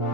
อา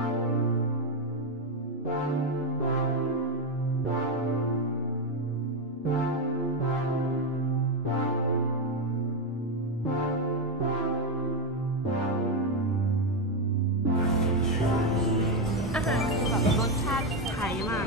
หารคือแบบรสชาติไทยมาก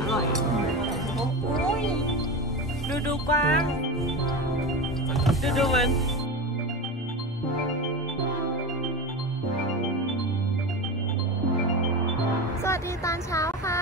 อร่อย โอ้ย ดูดูกว้าง ดูดูมัน ตอนเช้าค่ะ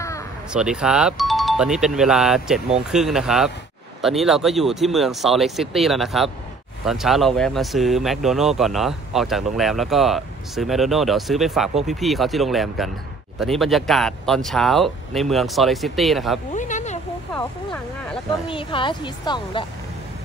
สวัสดีครับ ตอนนี้เป็นเวลา7โมงครึ่งนะครับ ตอนนี้เราก็อยู่ที่เมืองซอลเล็กซิตี้แล้วนะครับ ตอนเช้าเราแวะมาซื้อแมคโดนัลล์ก่อนเนาะ ออกจากโรงแรมแล้วก็ซื้อแมคโดนัลล์เดี๋ยวซื้อไปฝากพวกพี่ๆเขาที่โรงแรมกัน ตอนนี้บรรยากาศตอนเช้าในเมืองซอลเล็กซิตี้นะครับ อุ้ยนั่นน่ะภูเขาข้างหลังอะ แล้วก็มีพระอาทิตย์ส่องด้วย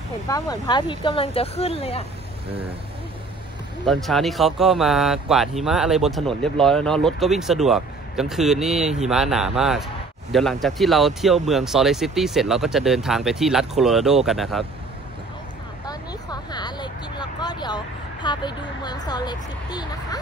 เห็นป้าเหมือนพระอาทิตย์กำลังจะขึ้นเลยอะเออตอนเช้านี่เขาก็มากวาดหิมะอะไรบนถนนเรียบร้อยแล้วเนาะ รถก็วิ่งสะดวก กลางคืนนี่หิมะหนามาก เดี๋ยวหลังจากที่เราเที่ยวเมือง Salt Lake City เสร็จเราก็จะเดินทางไปที่รัฐโคโลราโดกันนะครับ ตอนนี้ขอหาอะไรกินแล้วก็เดี๋ยวพาไปดูเมือง Salt Lake City นะคะ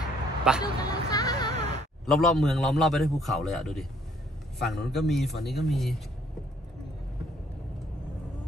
ไปดูกันเลยค่ะรอบๆเมืองล้อมรอบไปด้วยภูเขาเลยอะดูดิ ฝั่งนู้นก็มีฝั่งนี้ก็มี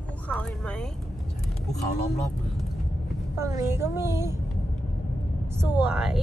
ภูเขาเห็นไหมภูเขาล้อมรอบเมืองฝั่งนี้ก็มี สวย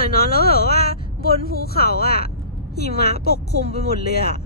สวยเนาะแล้วแบบว่า บนภูเขาอะหิมะปกคลุมไปหมดเลยอะ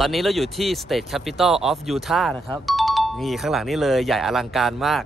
ตอนนี้เราอยู่ที่ State Capital of Utah นะครับ นี่ข้างหลังนี่เลยใหญ่อลังการมาก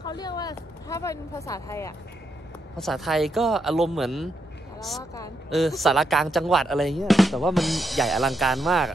เขาเรียกว่าถ้าเป็นภาษาไทยอะ ภาษาไทยก็อารมณ์เหมือนสารว่าการเออสารกลางจังหวัดอะไรเงี้ยแต่ว่ามันใหญ่อลังการมาก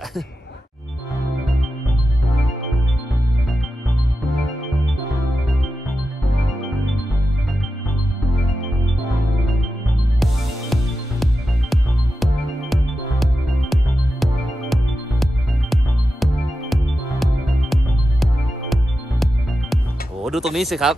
ดูตรงนี้สิครับ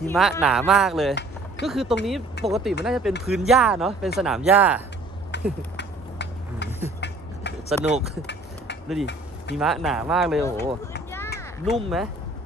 หิมะหนามากเลย ก็คือตรงนี้ปกติมันน่าจะเป็นพื้นหญ้าเนาะเป็นสนามหญ้า สนุกดูดิหิมะหนามากเลยโอ้โหพื้นหญ้านุ่มไหม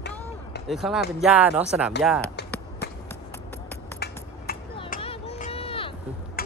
นุ่มเออข้างล่างเป็นหญ้าเนาะสนามหญ้าสวยมากเลยอะ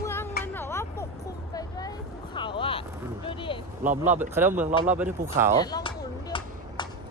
เมืองมันแบบว่าปกคลุมไปด้วยภูเขาอะดูดิล้อมรอบเขาเรียกว่าเมืองล้อมรอบไปด้วยภูเขา เดี๋ยวลองหมุนเดี๋ยว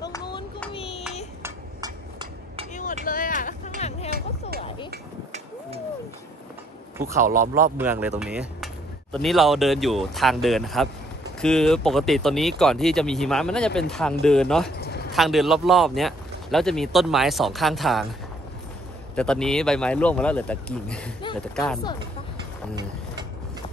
ตรงนู้นก็มี มีหมดเลยอะ ข้างหลังแถวก็สวย ภูเขาล้อมรอบเมืองเลยตรงนี้ ตอนนี้เราเดินอยู่ทางเดินนะครับ คือปกติตอนนี้ก่อนที่จะมีหิมะมันน่าจะเป็นทางเดินเนาะทางเดินรอบๆเนี้ยแล้วจะมีต้นไม้สองข้างทาง แต่ตอนนี้ใบไม้ร่วงมาแล้วเหลือแต่กิ่งเหลือแต่ก้านสวยปะเออ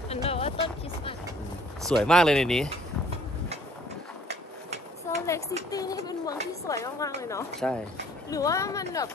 อันแบบว่าต้นคริสต์มาสสวยมากเลยในนี้โซเล็กซิตี้นี่เป็นเมืองที่สวยมากๆเลยเนาะใช่ หรือว่ามันแบบ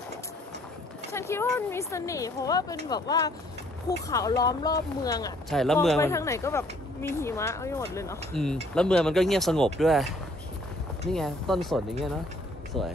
ฉันคิดว่ามันมีเสน่ห์เพราะว่าเป็นแบบว่า ภูเขาล้อมรอบเมืองอะใช่แล้วเมืองไปมันทางไหนก็แบบมีหิมะเอาไปหมดเลยเนาะอืมแล้วเมืองมันก็เงียบสงบด้วย นี่ไงต้นสนอย่างเงี้ยเนาะสวย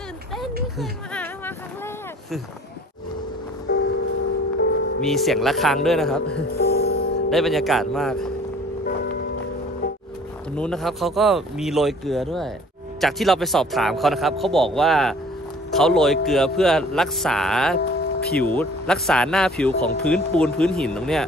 ตื่นเต้นไม่เคยมามาครั้งแรก มีเสียงะระฆังด้วยนะครับ ได้บรรยากาศมาก ตรงนู้นนะครับเขาก็มีโรยเกลือด้วย จากที่เราไปสอบถามเขานะครับเขาบอกว่าเขาโรยเกลือเพื่อรักษา ผิวรักษาหน้าผิวของพื้นปูนพื้นหินตรงเนี้ย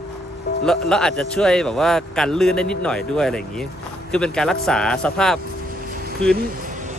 แล้วแล้วอาจจะช่วยแบบว่ากันลื่นได้นิดหน่อยด้วยอะไรอย่างนี้ คือเป็นการรักษาสภาพพื้น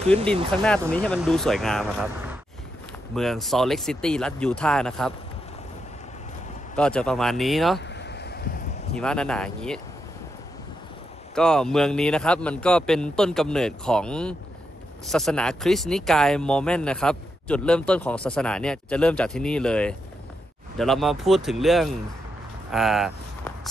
พื้นดินข้างหน้าตรงนี้ให้มันดูสวยงามครับ เมือง Salt Lake City รัฐยูทาห์นะครับ ก็จะประมาณนี้เนาะหิมะหนาๆอย่างนี้ ก็เมืองนี้นะครับมันก็เป็นต้นกำเนิดของศาสนาคริสต์นิกายมอร์มอนนะครับ จุดเริ่มต้นของศาสนาเนี่ยจะเริ่มจากที่นี่เลย เดี๋ยวเรามาพูดถึงเรื่อง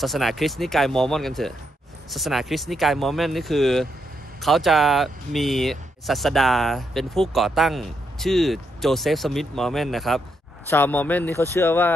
ศาสนาคริสต์นิกายมอร์มอนกันเถอะ ศาสนาคริสต์นิกายมอร์มอนนี่คือเขาจะมีศาสดาเป็นผู้ก่อตั้งชื่อโจเซฟสมิธมอร์มอนนะครับ ชาวมอร์มอนนี่เขาเชื่อว่า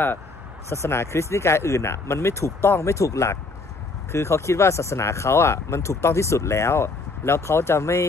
ศาสนาคริสต์นิกายอื่นอะมันไม่ถูกต้องไม่ถูกหลัก คือเขาคิดว่าศาสนาเขาอะมันถูกต้องที่สุดแล้ว แล้วเขาจะไม่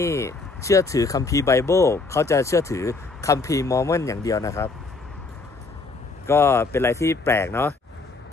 เชื่อถือคัมภีร์ไบเบิลเขาจะเชื่อถือ คัมภีร์มอร์มอนอย่างเดียวนะครับ ก็เป็นอะไรที่แปลกเนาะ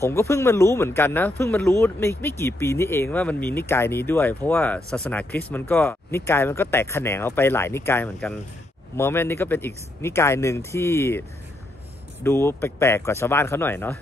ผมก็เพิ่งมารู้เหมือนกันนะ เพิ่งมารู้ไม่ไม่กี่ปีนี้เองว่ามันมีนิกายนี้ด้วย เพราะว่าศาสนาคริสต์มันก็นิกายมันก็แตกแขนงออกไปหลายนิกายเหมือนกัน มอร์แมนนี่ก็เป็นอีกนิกายหนึ่งที่ดูแปลกๆกว่าชาวบ้านเขาหน่อยเนาะ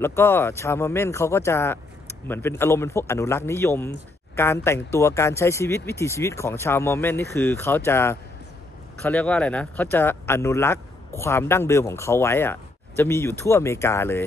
แล้วก็ชาวมอร์แมนเขาก็จะเหมือนเป็นอารมณ์เป็นพวกอนุรักษ์นิยม การแต่งตัวการใช้ชีวิตวิถีชีวิตของชาวมอร์แมนนี่คือเขาจะ เขาเรียกว่าอะไรนะเขาจะอนุรักษ์ความดั้งเดิมของเขาไว้อะจะมีอยู่ทั่วอเมริกาเลย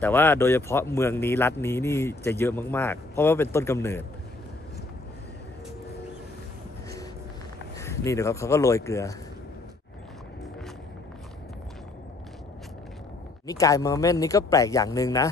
แต่ว่าโดยเฉพาะเมืองนี้รัฐนี้นี่จะเยอะมากๆ เพราะว่าเป็นต้นกำเนิด นี่เดี๋ยวครับเขาก็โรยเกลือ นิกายเมอร์เมนนี่ก็แปลกอย่างหนึ่งนะ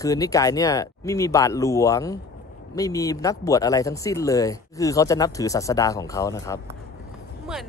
คือนิกายเนี่ยไม่มีบาทหลวง ไม่มีนักบวชอะไรทั้งสิ้นเลย คือเขาจะนับถือศาสดาของเขานะครับ เหมือน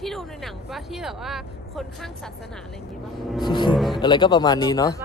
ที่ดูในหนังป่ะที่แบบว่าคนข้างศาสนาอะไรอย่างงี้ป่ะอะไรก็ประมาณนี้เนาะป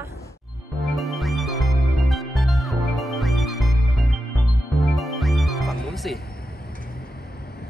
ฝั่งนู้นสิ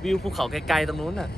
วิวภูเขาไกลๆตรงนู้นน่ะ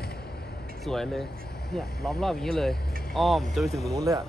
สวยเลย เนี่ยล้อมรอบอย่างนี้เลย อ้อมจะไปถึงตรงนู้นเลยอะ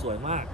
สวยมาก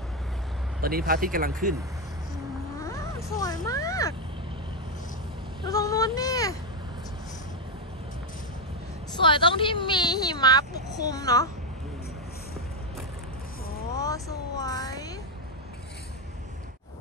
ตอนนี้พระอาทิตย์กำลังขึ้นอืมสวยมากดูตรงนู้นนี่ สวยตรงที่มีหิมะปกคลุมเนาะโอ้สวย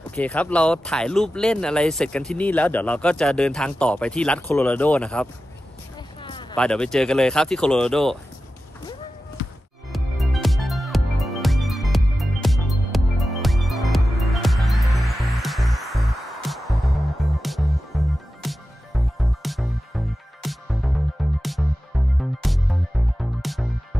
โอเคครับ เราถ่ายรูปเล่นอะไรเสร็จกันที่นี่แล้ว เดี๋ยวเราก็จะเดินทางต่อไปที่รัฐโคโลราโดนะครับไม่ค่ะไปเดี๋ยวไปเจอกันเลยครับที่โคโลราโด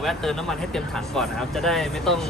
แวะเติมน้ำมันให้เต็มถังก่อนนะครับ จะได้ไม่ต้อง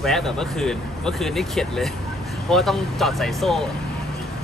แวะแบบเมื่อคืน เมื่อคืนนี่เข็ดเลย เพราะว่าต้องจอดใส่โซ่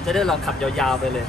จะได้เราขับยาวๆไปเลย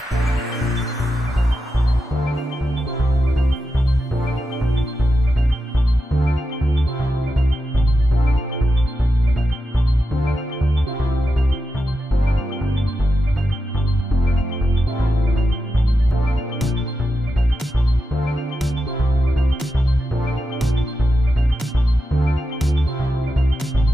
ต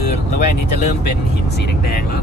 คือละแวกนี้จะเริ่มเป็นหินสีแดงๆแล้ว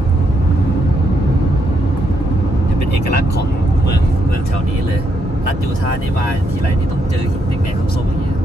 จะเป็นเอกลักษณ์ของเมืองเมืองแถวนี้เลย รัฐยูทาห์นี่มาทีไรนี่ต้องเจอหินแดงๆส้มๆอย่างเงี้ย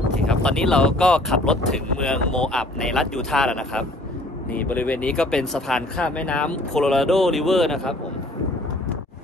โอเคครับ ตอนนี้เราก็ขับรถถึงเมืองโมอับในรัฐยูทาห์แล้วนะครับ นี่บริเวณนี้ก็เป็นสะพานข้ามแม่น้ำโคโลราโดริเวอร์นะครับผม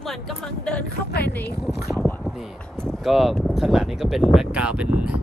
เหมือนกำลังเดินเข้าไปในหุบเขาอะนี่ ก็ข้างหลังนี้ก็เป็นแบ็กกราวเป็นอ่า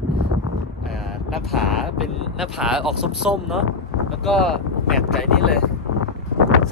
หน้าผาเป็นหน้าผาออกส้มๆเนาะแล้วก็แมทใจนี่เลย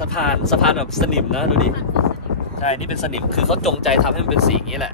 สะพานสะพานแบบสนิมนะดูดิมันคือสนิมใช่นี่เป็นสนิมคือเขาจงใจทำให้มันเป็นสีอย่างนี้แหละ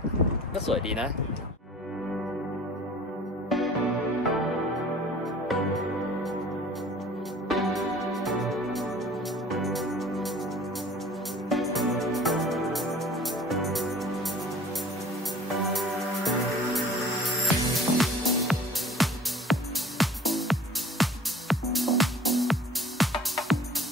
ก็สวยดีนะ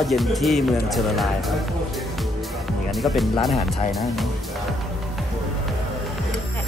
าวเย็นที่เมืองเชอร์ลายครับนี่อันนี้ก็เป็นร้านอาหารไทยนะ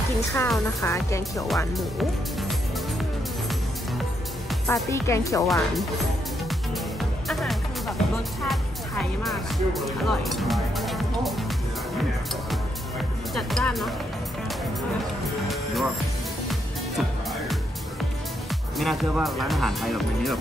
กินข้าวนะคะ แกงเขียวหวานหมูปาร์ตี้แกงเขียวหวาน อาหารคือแบบรสชาติไทยมากอะอร่อย จัดจ้านเนาะไม่น่าเชื่อว่าร้านอาหารไทยแบบนี้แบบ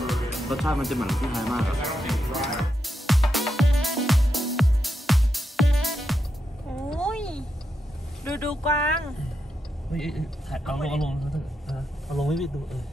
รสชาติมันจะเหมือนที่ไทยมาก ดูดูกวาง เฮ้ยถ่ายเอาลงเอาลงเอาลงไม่ปิดดูเออ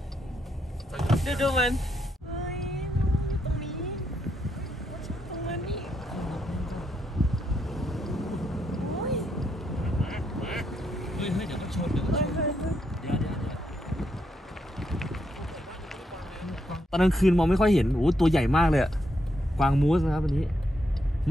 ดูดูมันเฮ้ยตรงนี้ตรงนั้นนี่โอ้ยเฮ้ยเฮ้ยเดี๋ยวก็ชนเดี๋ยวก็ชนเดี๋ยวเดี๋ยวเดี๋ยวตอนกลางคืนมองไม่ค่อยเห็นโอ้โหตัวใหญ่มากเลยอะกวางมูสนะครับวันนี้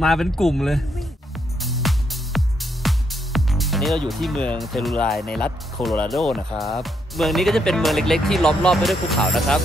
มาเป็นกลุ่มเลยอัน นี้เราอยู่ที่เมืองเทลูไลในรัฐโคโลราโดนะครับ เมืองนี้ก็จะเป็นเมืองเล็ก ๆ ที่ล้อมรอบไปด้วยภูเขานะครับ